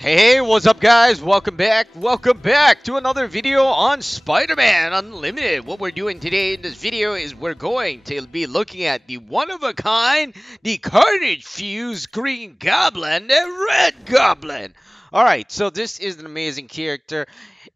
Hey, what's up guys? Welcome back. Welcome back to another video on Spider-Man Unlimited. What we're doing today in this video is we're going to be looking at the one-of-a-kind, the Carnage Fuse Green Goblin and Red Goblin. Alright, so this is an amazing character.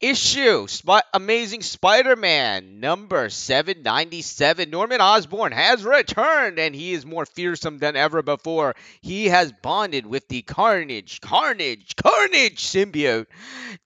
Issue Sp Amazing Spider-Man number 797. Norman Osborn has returned and he is more fearsome than ever before. He has bonded with the Carnage, Carnage, Carnage symbiote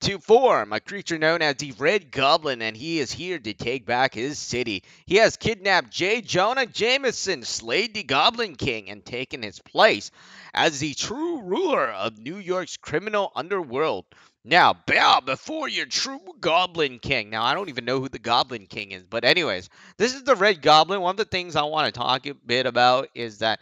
to form a creature known as the Red Goblin and he is here to take back his city. He has kidnapped J. Jonah Jameson, slayed the Goblin King and taken his place as the true ruler of New York's criminal underworld. Now, bow before your true Goblin King. Now, I don't even know who the Goblin King is, but anyways, this is the Red Goblin. One of the things I want to talk a bit about is that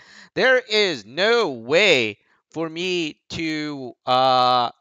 there is no way for me to uh,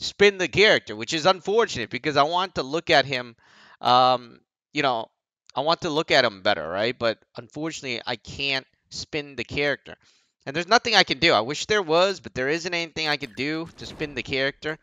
spin the character, which is unfortunate because I want to look at him, um, you know, I want to look at him better, right? But unfortunately, I can't spin the character. And there's nothing I can do. I wish there was, but there isn't anything I can do to spin the character.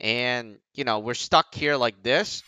And, you know, we're stuck here like this.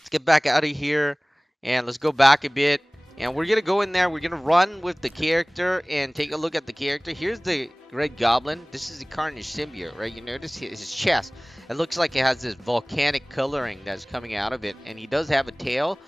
Let's get back out of here. And let's go back a bit. And we're going to go in there. We're going to run with the character and take a look at the character. Here's the Red Goblin. This is the Carnage symbiote, right? You notice his chest. It looks like it has this volcanic coloring that's coming out of it. And he does have a tail.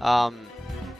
Um,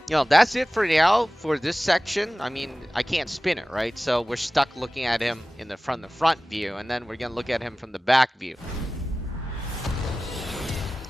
you know, that's it for now for this section. I mean, I can't spin it, right? So we're stuck looking at him in the from the front view. And then we're going to look at him from the back view.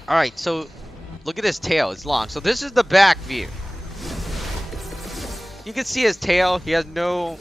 Alright, so look at his tail. It's long. So this is the back view. You can see his tail. He has no...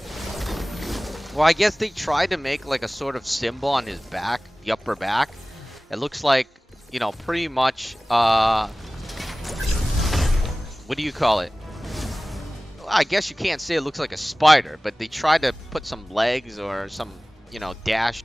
Well, I guess they tried to make like a sort of symbol on his back, the upper back. It looks like, you know, pretty much, uh... What do you call it? I guess you can't say it looks like a spider, but they tried to put some legs or some, you know, dash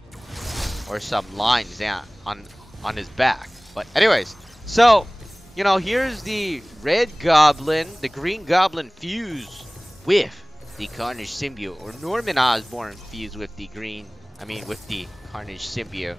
or some lines down on on his back. But anyways, so, you know, here's the Red Goblin, the Green Goblin fuse with the Carnage symbiote, or Norman Osborn fused with the Green, I mean, with the Carnage symbiote.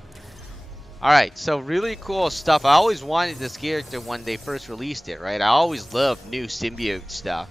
Alright, so really cool stuff. I always wanted this character when they first released it, right? I always loved new symbiote stuff.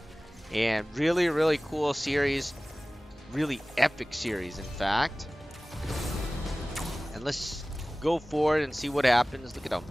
And really, really cool series. Really epic series, in fact. And let's go for it and see what happens. Look at him.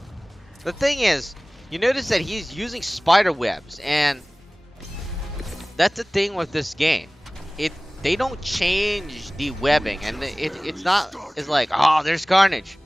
The thing is, you notice that he's using spider webs, and that's the thing with this game. It they don't change the webbing, and it it's not it's like oh there's Carnage.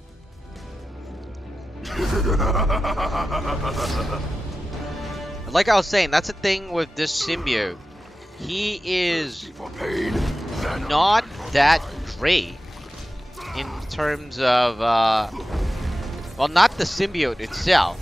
like I was saying, that's the thing with this symbiote. He is not that great in terms of, uh, well, not the symbiote itself,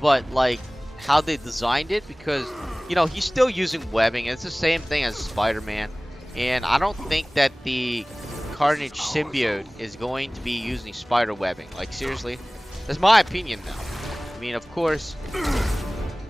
but like how they designed it because, you know, he's still using webbing. It's the same thing as Spider-Man. And I don't think that the Carnage symbiote is going to be using spider webbing. Like, seriously. That's my opinion, though. I mean, of course,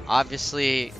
obviously,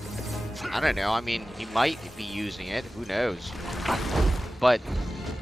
I don't know. I mean, he might be using it. Who knows? But,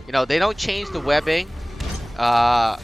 you know, they don't change the webbing. Uh,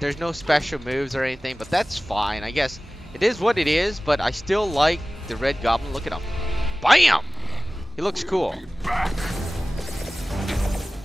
there's no special moves or anything, but that's fine. I guess it is what it is, but I still like the Red Goblin. Look at him. BAM! He looks cool.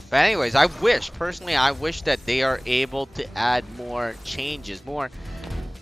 But anyways, I wish, personally, I wish that they are able to add more changes, more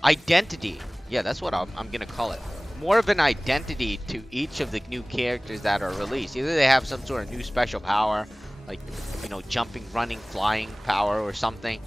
identity. Yeah, that's what I'm, I'm going to call it. More of an identity to each of the new characters that are released. Either they have some sort of new special power, like, you know, jumping, running, flying power or something,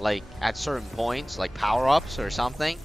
like, at certain points, like power-ups or something.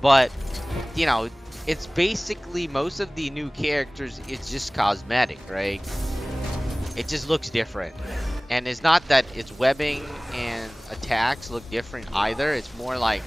But, you know, it's basically, most of the new characters, it's just cosmetic, right? It just looks different. And it's not that its webbing and attacks look different either. It's more like,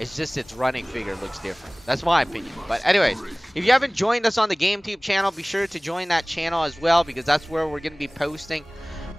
it's just its running figure looks different. That's my opinion. But anyways, if you haven't joined us on the GameTube channel, be sure to join that channel as well because that's where we're going to be posting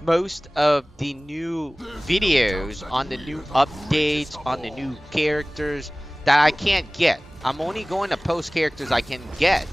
most of the new videos on the new updates, on the new characters that I can't get. I'm only going to post characters I can get.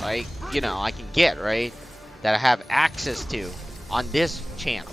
Like, you know, I can get, right? That I have access to on this channel.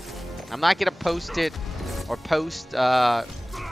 I'm not going to post it or post, uh,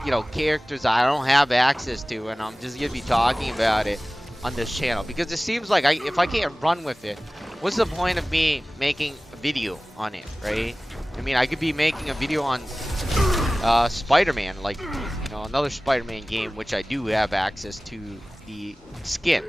you know, characters I don't have access to, and I'm just gonna be talking about it on this channel because it seems like I, if I can't run with it, what's the point of me making a video on it, right? I mean, I could be making a video on uh, Spider-Man, like, you know, another Spider-Man game, which I do have access to the skin.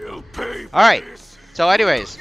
Alright, so anyways.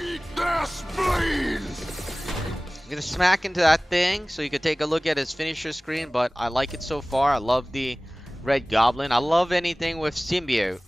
I'm gonna smack into that thing so you can take a look at his finisher screen, but I like it so far. I love the Red Goblin. I love anything with symbiote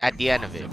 at the end of it.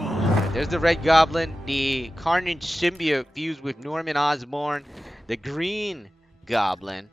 There's the Red Goblin, the Carnage symbiote fused with Norman Osborn, the Green Goblin,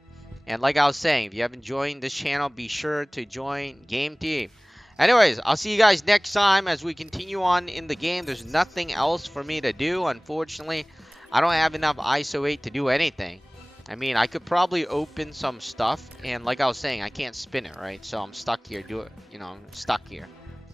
and like I was saying, if you haven't joined this channel, be sure to join Game Team. Anyways, I'll see you guys next time as we continue on in the game. There's nothing else for me to do, unfortunately. I don't have enough ISO 8 to do anything. I mean, I could probably open some stuff, and like I was saying, I can't spin it, right? So I'm stuck here, do it, you know, I'm stuck here,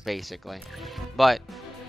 basically. But,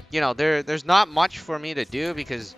you know, there there's not much for me to do because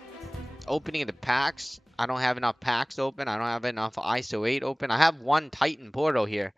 opening the packs, I don't have enough packs open. I don't have enough ISO 8 open. I have one Titan portal here.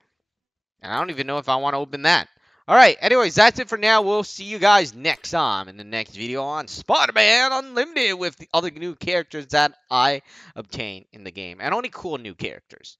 And I don't even know if I want to open that. Alright, anyways, that's it for now. We'll see you guys next time in the next video on Spider-Man Unlimited with the other new characters that I obtain in the game. And only cool new characters.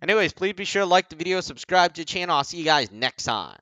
Anyways, please be sure to like the video, subscribe to the channel. I'll see you guys next time.